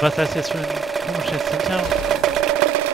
was das jetzt für ein komisches Hinter...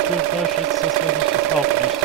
Geräusch ist, das weiß ich auch nicht.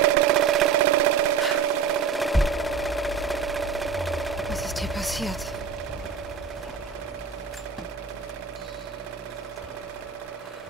Was ist hier passiert?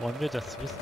Wollen wir das wissen?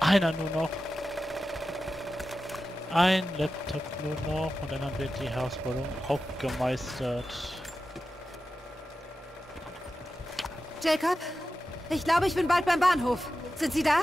Einer nur noch. Ein Laptop nur noch und dann haben wir die Herausforderung auch gemeistert. Jacob? Ich glaube, ich bin bald beim Bahnhof. Sind Sie da?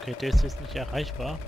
Okay, der ist jetzt nicht erreichbar.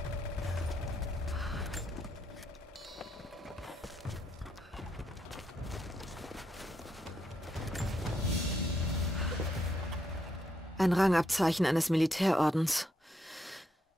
Ein Rangabzeichen eines Militärordens.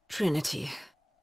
Trinity.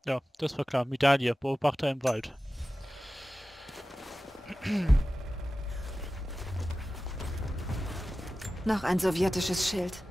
Ja, das war klar. Medaille, Beobachter im Wald. Noch ein sowjetisches Schild.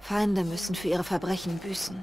Feinde müssen für ihre Verbrechen büßen.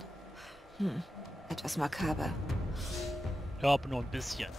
Hm, etwas makaber. Ja, aber nur ein bisschen.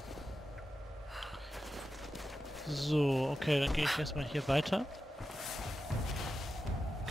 So, okay, dann gehe ich erstmal hier weiter.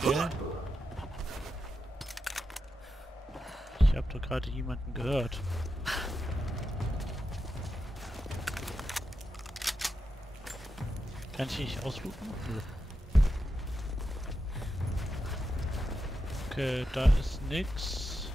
Okay. Ich habe doch gerade jemanden gehört. Kann ich nicht auslooten? Nö. Okay, da ist nix.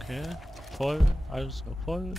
Okay, voll, alles noch voll.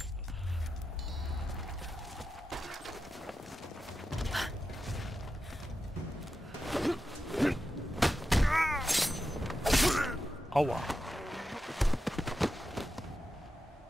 Aua.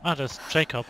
Ah, das ist Jacob.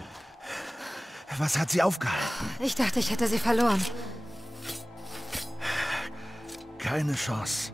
Was hat sie aufgehalten? Ich dachte, ich hätte sie verloren. Keine Chance.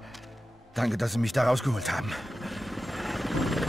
Danke, dass Sie mich da rausgeholt haben.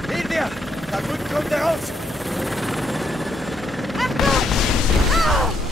Sehen wir! Da drüben kommt er raus! Und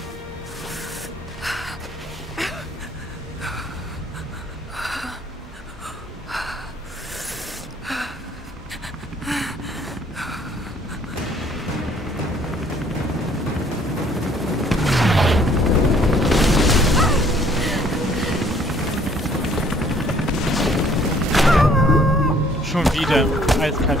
eiskalt.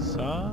So.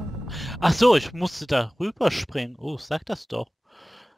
Ach so, ich musste da rüberspringen. Oh, sag das doch.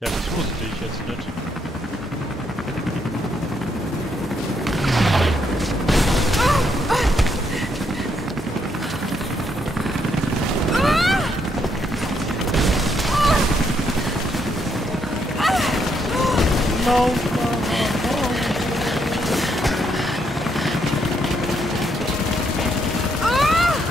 Ja, das wusste ich jetzt nicht.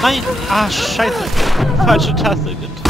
Nein! Ah, scheiße! Falsche Taste gedrückt.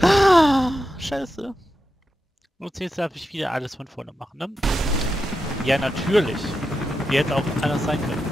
Ah, scheiße. Und jetzt darf ich wieder alles von vorne machen, ne? Ja, natürlich. Wie hätte auch anders sein können.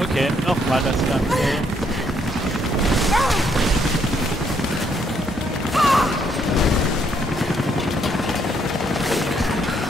Okay, nochmal das Ganze.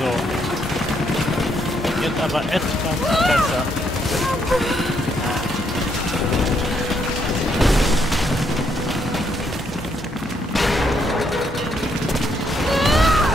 So. Jetzt aber etwas besser.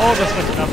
Oh, das war knapp.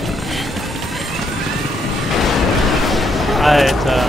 Alter.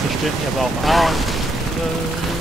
Zerstören die aber auch A und... Äh,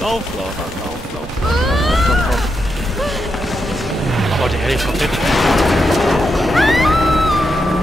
lauf, lauf, lauf, lauf, lauf, lauf, lauf, lauf. Oh, der Helikopter.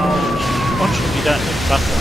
Autsch. Und schon wieder im Wasser.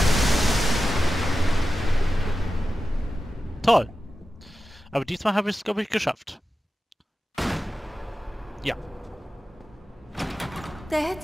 Toll. Aber diesmal habe ich es, glaube ich, geschafft. Ja. Dad,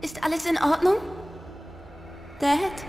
ist alles in Ordnung? Dad?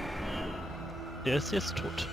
Der ist jetzt tot.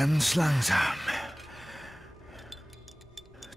Ganz langsam.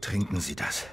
Trinken Sie das.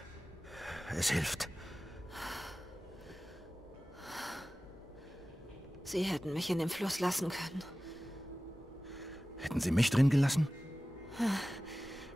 Es hilft. Sie hätten mich in den Fluss lassen können. Hätten Sie mich drin gelassen?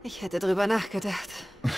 Ich hätte drüber nachgedacht.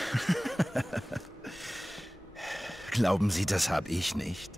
Glauben Sie, das habe ich nicht.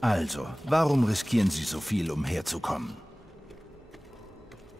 Also, warum riskieren Sie so viel, um herzukommen?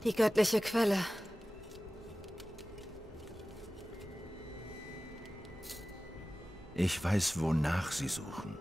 Die göttliche Quelle. Ich weiß, wonach Sie suchen.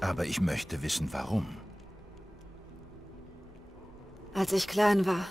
Aber ich möchte wissen, warum. Als ich klein war,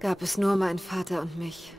gab es nur meinen Vater und mich.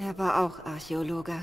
Er war auch Archäologe.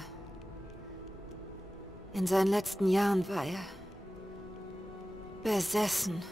In seinen letzten Jahren war er besessen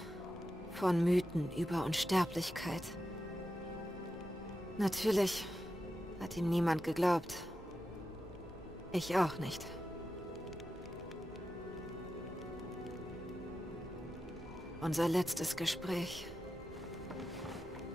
von Mythen über Unsterblichkeit. Natürlich hat ihm niemand geglaubt. Ich auch nicht. Unser letztes Gespräch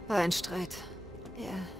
war ein Streit. Er...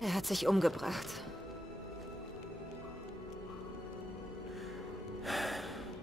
Er hat sich umgebracht.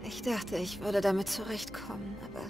Ich dachte, ich würde damit zurechtkommen, aber...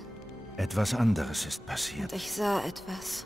Etwas anderes ist passiert. Und ich sah etwas,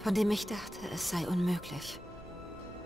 von dem ich dachte, es sei unmöglich.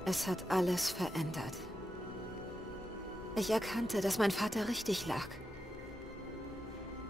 Es hat alles verändert. Ich erkannte, dass mein Vater richtig lag.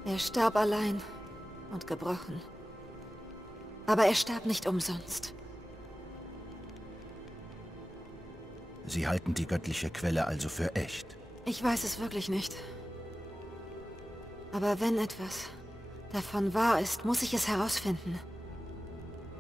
Er starb allein und gebrochen. Aber er starb nicht umsonst. Sie halten die göttliche Quelle also für echt. Ich weiß es wirklich nicht. Aber wenn etwas davon wahr ist, muss ich es herausfinden.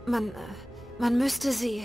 Man, äh, man müsste sie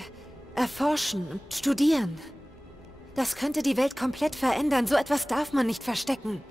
erforschen und studieren. Das könnte die Welt komplett verändern. So etwas darf man nicht verstecken.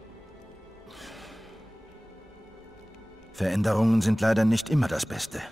Veränderungen sind leider nicht immer das Beste.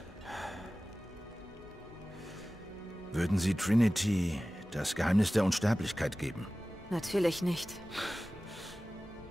Würden Sie Trinity das Geheimnis der Unsterblichkeit geben? Natürlich nicht.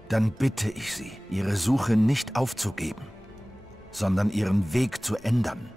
Dann bitte ich Sie, Ihre Suche nicht aufzugeben, sondern Ihren Weg zu ändern.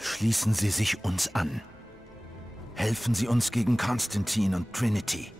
Schließen Sie sich uns an. Helfen Sie uns gegen Konstantin und Trinity.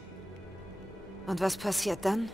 Und was passiert dann?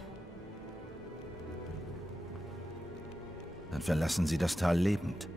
Dann verlassen Sie das Tal lebend.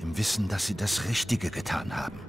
Im Wissen, dass Sie das Richtige getan haben.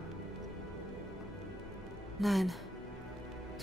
Nein.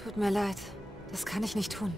Tut mir leid. Das kann ich nicht tun.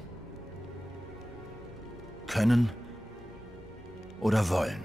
Können oder wollen.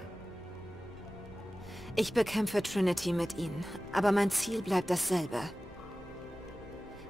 Ich bekämpfe Trinity mit ihnen, aber mein Ziel bleibt dasselbe.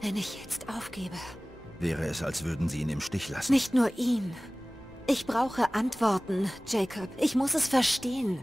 Wenn ich jetzt aufgebe... Wäre es, als würden Sie ihn im Stich lassen. Nicht nur ihn. Ich brauche Antworten, Jacob. Ich muss es verstehen.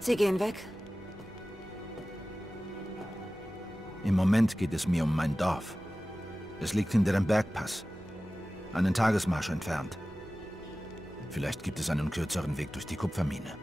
Sie gehen weg. Im Moment geht es mir um mein Dorf. Es liegt hinter dem Bergpass. Einen Tagesmarsch entfernt. Vielleicht gibt es einen kürzeren Weg durch die Kupfermine.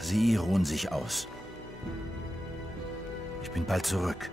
Sie ruhen sich aus. Ich bin bald zurück.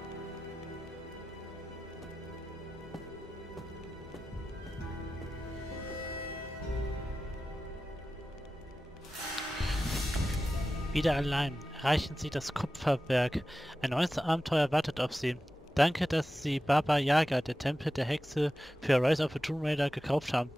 Wieder allein erreichen Sie das Kupferwerk. Ein neues Abenteuer wartet auf Sie. Danke, dass Sie Baba Yaga, der Tempel der Hexe, für Rise of the Tomb Raider gekauft haben.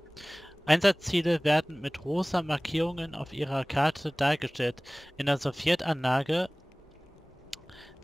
Einsatzziele werden mit rosa Markierungen auf Ihrer Karte dargestellt. In der Sowjetanlage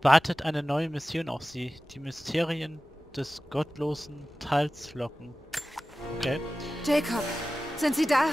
wartet eine neue Mission auf Sie. Die Mysterien des gottlosen Talsflocken. Okay. Jacob, sind Sie da?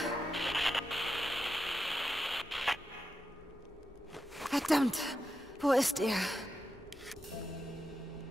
Verdammt, wo ist er?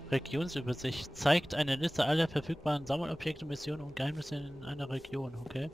Regionsübersicht zeigt eine Liste aller verfügbaren Sammelobjekte, Missionen und Geheimnisse in einer Region. Okay.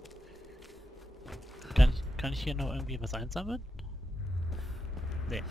Kann ich, kann ich hier noch irgendwie was einsammeln? Nee.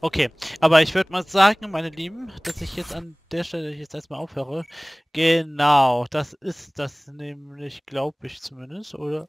Okay, aber ich würde mal sagen, meine Lieben, dass ich jetzt an der Stelle jetzt erstmal aufhöre. Genau, das ist das nämlich, glaube ich zumindest. Oder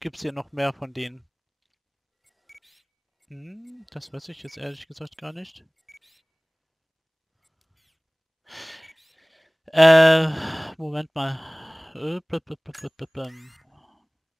gibt es hier noch mehr von denen? Hm, das weiß ich jetzt ehrlich gesagt gar nicht. Äh, Moment mal. Äh, blub, blub, blub.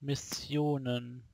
Missionen.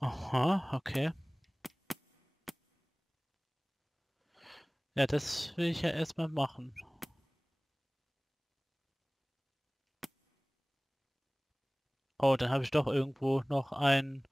Aha, okay. Ja, das will ich ja erstmal machen. Oh, dann habe ich doch irgendwo noch einen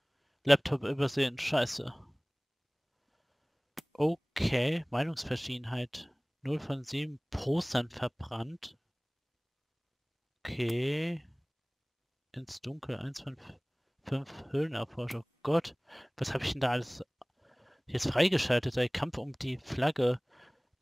Laptop übersehen. Scheiße. Okay, Meinungsverschiedenheit. 0 von 7 Postern verbrannt. Okay. Ins Dunkel. 1 von 5 Höhlenerforschung. Gott, was habe ich denn da alles jetzt freigeschaltet? Der Kampf um die Flagge.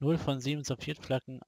0 von 7 Sowjetflaggen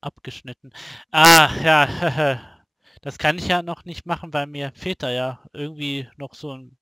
abgeschnitten. Ah, ja, das kann ich ja noch nicht machen, weil mir fehlt da ja irgendwie noch so ein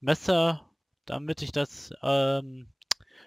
Messer, damit ich das ähm,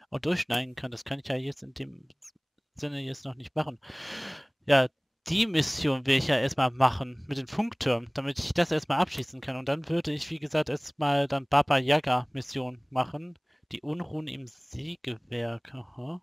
auch durchschneiden kann. Das kann ich ja jetzt in dem Sinne jetzt noch nicht machen. Ja, die Mission will ich ja erstmal machen mit den Funktürmen, damit ich das erstmal abschließen kann. Und dann würde ich, wie gesagt, erstmal dann Baba Yaga Mission machen. Die Unruhen im Sägewerk. Aha.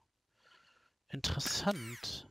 Interessant.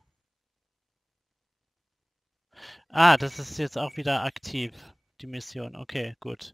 Ah, das ist jetzt auch wieder aktiv, die Mission. Okay, gut.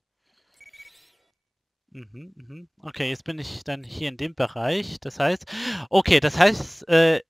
Mhm, mhm. Okay, jetzt bin ich dann hier in dem Bereich. Das heißt, okay, das heißt, äh,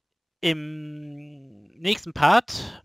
im nächsten Part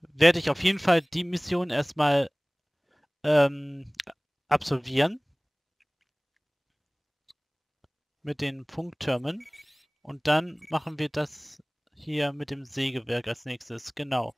werde ich auf jeden Fall die Mission erstmal ähm, absolvieren. Mit den Funktürmen. Und dann machen wir das hier mit dem Sägewerk als nächstes. Genau.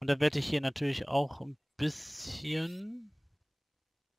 Und dann werde ich hier natürlich auch ein bisschen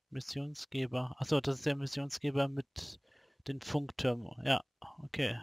Missionsgeber. Achso, das ist der Missionsgeber mit den Funktürmen. Ja, okay.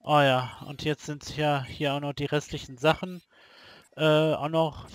Oh ja, und jetzt sind ja hier auch noch die restlichen Sachen äh, auch noch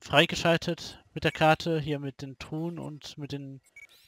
freigeschaltet mit der Karte, hier mit den Truhen und mit den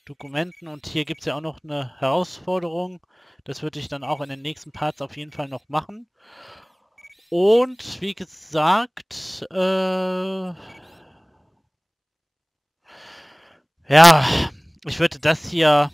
Dokumenten und hier gibt es ja auch noch eine Herausforderung. Das würde ich dann auch in den nächsten Parts auf jeden Fall noch machen. Und wie gesagt, äh, ja, ich würde das hier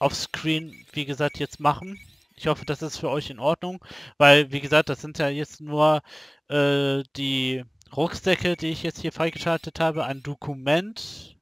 auf Screen, wie gesagt, jetzt machen. Ich hoffe, das ist für euch in Ordnung, weil, wie gesagt, das sind ja jetzt nur äh, die Rucksäcke, die ich jetzt hier freigeschaltet habe, ein Dokument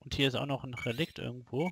und hier ist auch noch ein Relikt irgendwo.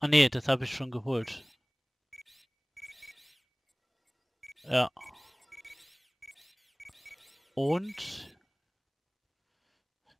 Ah ne, das habe ich schon geholt. Ja. Und...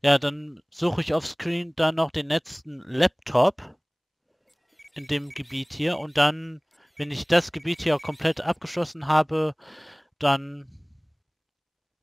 Ja, dann suche ich auf Screen dann noch den letzten Laptop in dem Gebiet hier und dann, wenn ich das Gebiet hier komplett abgeschlossen habe, dann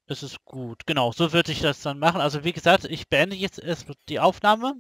ist es gut. Genau, so würde ich das dann machen. Also wie gesagt, ich beende jetzt erst die Aufnahme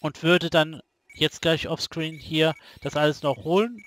und würde dann jetzt gleich offscreen hier das alles noch holen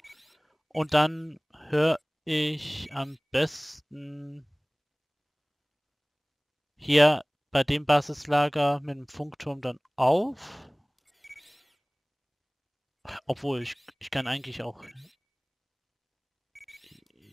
und dann höre ich am besten hier bei dem Basislager mit dem Funkturm dann auf. Obwohl, ich, ich kann eigentlich auch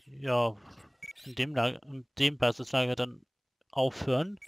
ja in dem in dem Basislager dann aufhören.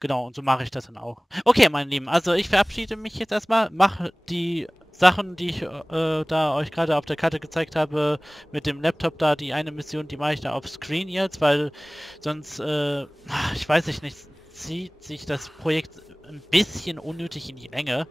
Genau, und so mache ich das dann auch. Okay, meine Lieben, also ich verabschiede mich jetzt erstmal, mache die Sachen, die ich äh, da euch gerade auf der Karte gezeigt habe, mit dem Laptop da, die eine Mission, die mache ich da auf Screen jetzt, weil sonst, äh, ich weiß nicht, zieht sich das Projekt ein bisschen unnötig in die Länge.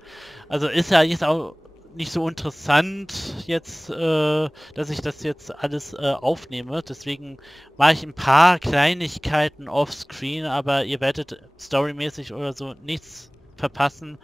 Also ist ja jetzt auch nicht so interessant jetzt, äh, dass ich das jetzt alles äh, aufnehme. Deswegen mache ich ein paar Kleinigkeiten offscreen, aber ihr werdet storymäßig oder so nichts verpassen.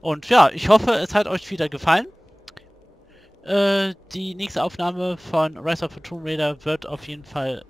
Und ja, ich hoffe, es hat euch wieder gefallen. Äh, die nächste Aufnahme von Rise of the Tomb Raider wird auf jeden Fall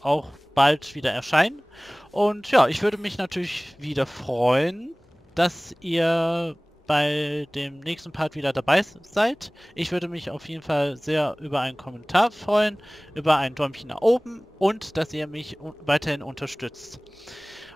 auch bald wieder erscheinen. Und ja, ich würde mich natürlich wieder freuen, dass ihr bei dem nächsten Part wieder dabei seid. Ich würde mich auf jeden Fall sehr über einen Kommentar freuen, über ein Däumchen nach oben und dass ihr mich weiterhin unterstützt.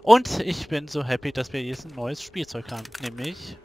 Und ich bin so happy, dass wir jetzt ein neues Spielzeug haben, nämlich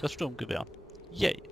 das Sturmgewehr. Yay.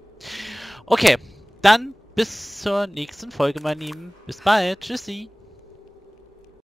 Okay, dann bis zur nächsten Folge, meine Lieben. Bis bald. Tschüssi.